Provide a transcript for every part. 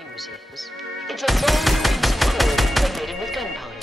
fuse is. It's a long piece of coal impregnated with gunpowder.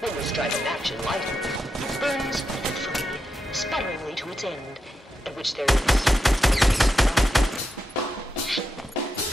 When you strike a match and light it, it burns fitfully, sputteringly to its end, at which there is...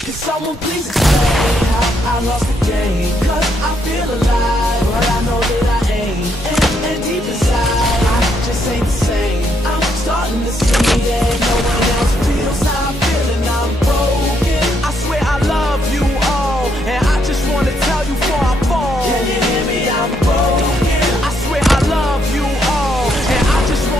Can someone please explain how I lost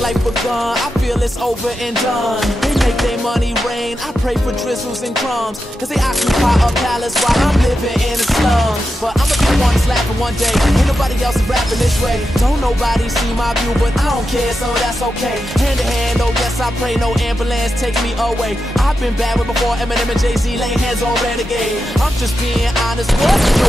like life begun. I feel it's over and done. They make their money rain. I pray for drizzles and crumbs. Cause they occupy a palace while I'm living in a slum. But I'ma be the one slapping one day. Ain't nobody else rapping this way. Don't nobody see my view, but I don't care, so that's okay. Hand in hand, oh yes, I pray no ambulance take me away. I've been bad with before Eminem and Jay Z laying hands on Renegade. I'm just being honest, what? No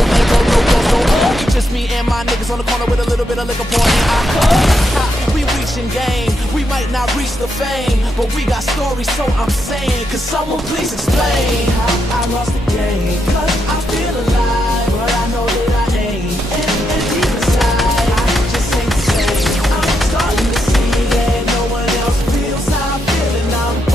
no, no, no, no, no. Just me and my niggas on the corner with a little bit of liquor pouring. I. fame, but we got stories, so I'm saying, could someone please explain how I lost the game?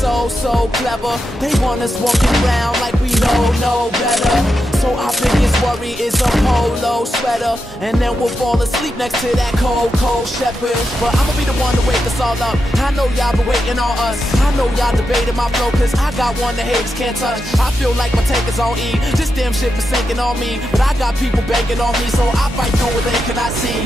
So, so clever. They want us walking around like we know, no better. So our biggest worry is a polo sweater. And then we'll fall asleep next to that cold, cold shepherd. But I'ma be the one to wake us all up. I know y'all been waiting on us. I know y'all debating my flow, cause I got one the haters can't touch. I feel like my tank is on E. This damn shit is sinking on me. But I got people banking on me, so I fight through what they cannot see.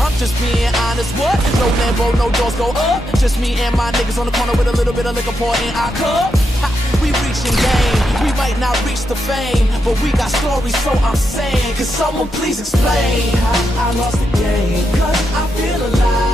I'm just being honest, what? No Lambo, no doors go up. Just me and my niggas on the corner with a little bit of liquor pour in our cup. Ha, we reaching game. We might not reach the fame, but we got stories, so I'm saying, could someone please explain how I lost the game? Cause I feel alive,